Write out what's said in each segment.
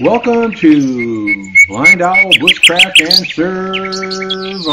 Welcome to Blind Owl Bushcraft and Survival.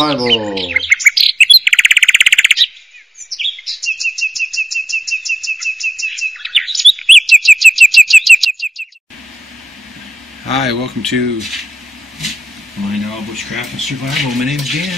Hi, welcome to Blind Owl Bushcraft and Survival. My name's Dan.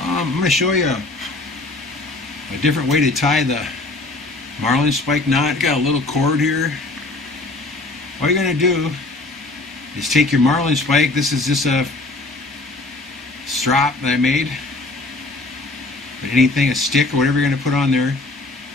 Um, I'm going to show you a different way to tie the marlin spike knot. Got a little cord here. All you're going to do is take your marlin spike. This is just a strap that I made. But anything, a stick or whatever you're going to put on there.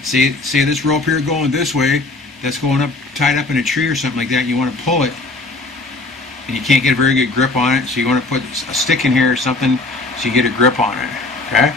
Say, say this rope here going this way, that's going up, tied up in a tree or something like that. You want to pull it, and you can't get a very good grip on it. So you want to put a stick in here or something so you get a grip on it. Okay?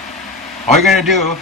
All you're going to do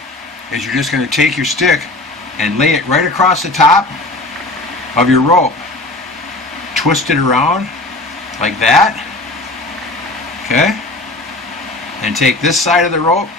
is you're just going to take your stick and lay it right across the top of your rope. Twist it around like that. Okay? And take this side of the rope.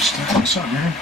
Stuck on something here.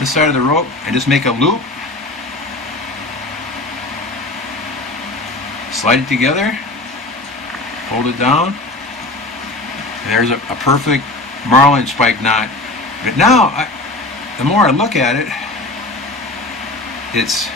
This side of the rope and just make a loop. Slide it together. Hold it down. And there's a, a perfect marlin spike knot. But now, I, the more I look at it, it's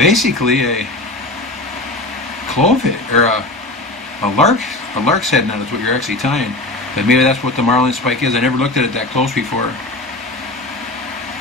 basically a clove head or a, a lark a lark's head knot is what you're actually tying. But maybe that's what the marlin spike is. I never looked at it that close before.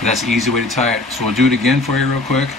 That's the easy way to tie it. So we'll do it again for you real quick.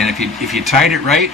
And if you if you tied it right,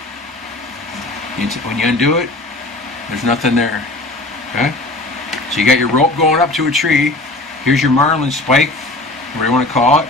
when you undo it, there's nothing there. Okay? So you got your rope going up to a tree. Here's your marlin spike, whatever you want to call it.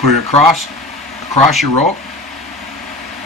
Put it across across your rope.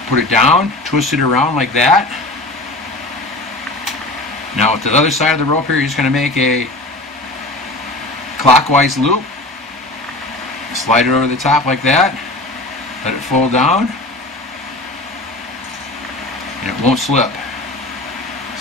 Put it down, twist it around like that. Now with the other side of the rope here, you're just going to make a clockwise loop. Slide it over the top like that. Let it fold down. And it won't slip.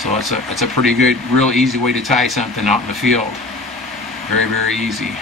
So it's a, it's a pretty good, real easy way to tie something out in the field. Very, very easy.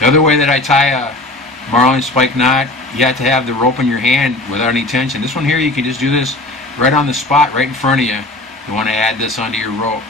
The other way that I tie a marlin spike knot, you have to have the rope in your hand without any tension. This one here, you can just do this right on the spot, right in front of you. You want to add this onto your rope.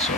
So,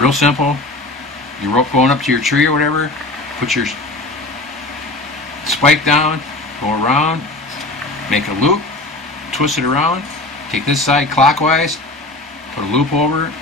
real simple. Your rope going up to your tree or whatever, put your spike down, go around, make a loop, twist it around, take this side clockwise, put a loop over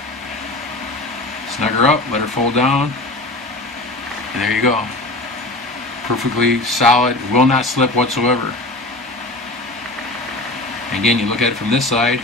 snug her up, let her fold down, and there you go. Perfectly solid, will not slip whatsoever. Again, you look at it from this side,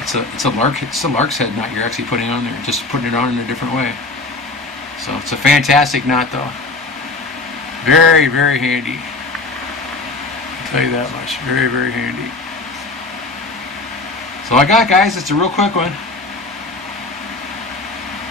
it's a it's a lark it's a lark's head knot you're actually putting on there, just putting it on in a different way. So it's a fantastic knot though. Very, very handy. I'll tell you that much. Very, very handy. So I got guys, it's a real quick one.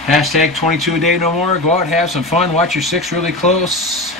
Hashtag 22 a day no more. Go out, have some fun, watch your six really close.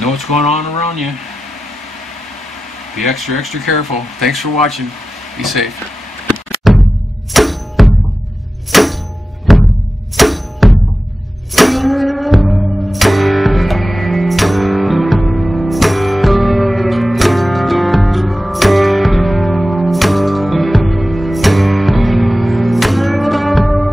Know what's going on around you. Be extra, extra careful. Thanks for watching. Be safe.